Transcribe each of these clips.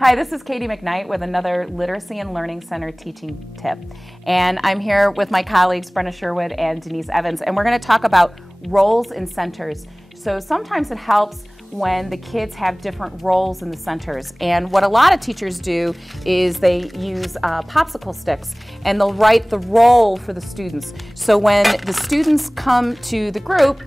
Hi, this is Katie McKnight with another Literacy and Learning Center teaching tip. And I'm here with my colleagues Brenna Sherwood and Denise Evans, and we're going to talk about roles in centers. So sometimes it helps when the kids have different roles in the centers. And what a lot of teachers do is they use uh, popsicle sticks and they'll write the role for the students. So when the students come to the group,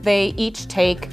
they each take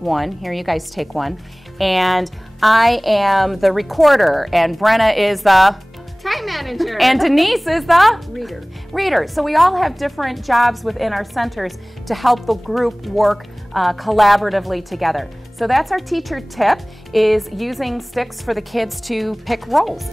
one. Here, you guys take one. And I am the recorder, and Brenna is the time manager. And Denise is the reader. Reader. So we all have different jobs within our centers to help the group work uh, collaboratively together. So that's our teacher tip is using sticks for the kids to pick roles.